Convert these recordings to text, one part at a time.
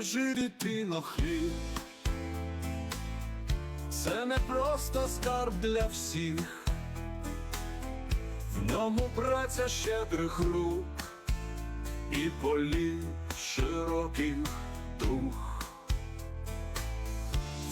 жирі пінохліб. Це не просто скарб для всіх, в ньому праця щедрих рук і полів широких дух.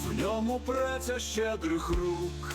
В ньому праця щедрих рук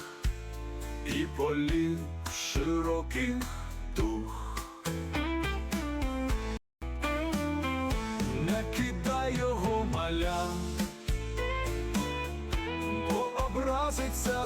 і полів широких дух.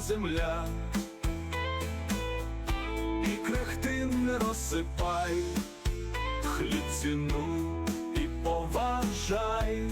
Земля, і крихти не розсипай, хліб ціну і поважай,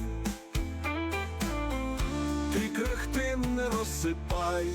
ти крихти не розсипай,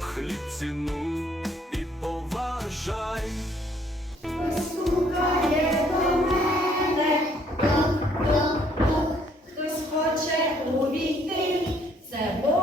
хліб ціну і поважай. Стукає до мене, тук-тук-тук, хтось хоче увійти, це Бог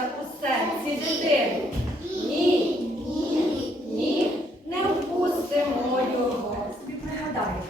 місця у серці. Ні, ні, ні, не впустимо його. Собі пригадаємо.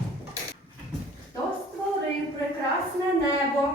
Хто створив прекрасне небо?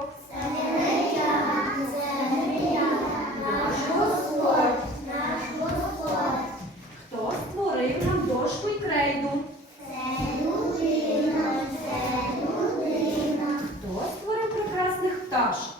Наш Господь. Хто створив нам дошку й крейду? Хто створив прекрасних пташок?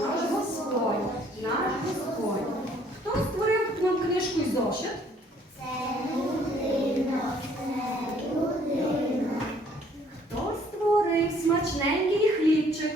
Наш Господь, наш Господь. Хто створив нам книжку і зошит? Хто створив смачненький хлібчик?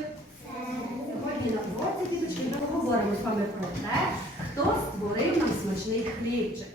Уроці, діточки, ми поговоримо з вами про те, хто створив нам смачний хлібчик.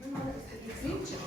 Ми мали ось такий хлібчик.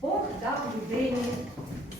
Бог дав людині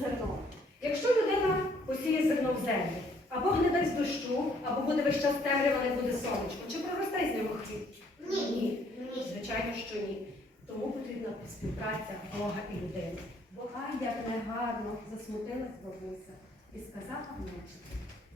зерно. Якщо людина посіє зерно в землю, а Бог не дасть дощу, або буде весь час темрява, не буде сонечко, чи проросте з нього хліб? Ні. Ні. Звичайно, що ні. Тому потрібна співпраця Бога і людини. Бога, як негарно засмутилась бабуся і сказала вночі.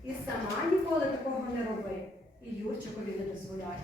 І сама ніколи такого не роби, і Юрчикові не дозволяй.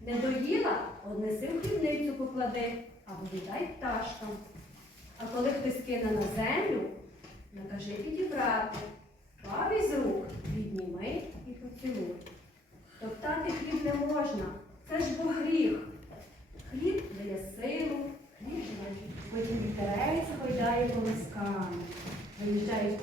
Не доїла, однеси в хлібницю поклади, або віддай пташкам. А коли хтось кине на землю, накажи підібрати, пав з рук, підніми і поцілуй. Топтати хліб не можна, це ж бо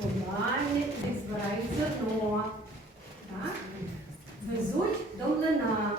Комлані, де збирають зерно. Везуть до млина.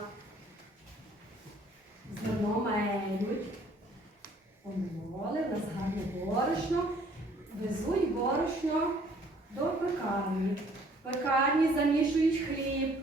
Зерно мелють. Помололи, нас гарне борошно. Везуть борошно до пекарні. В пекарні замішують хліб.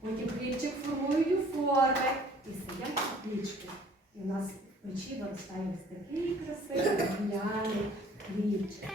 Потім хлібчик формують у форми і сидять у пічку. І у нас печі виростає ось такий красивий глиняний хлібчик.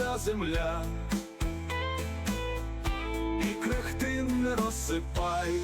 Образиться земля, і крихти не розсипай,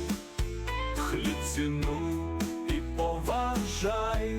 хліб ціну і поважай,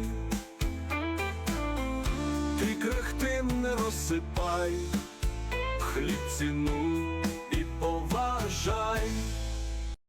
ти крихти не розсипай, хліб ціну і поважай.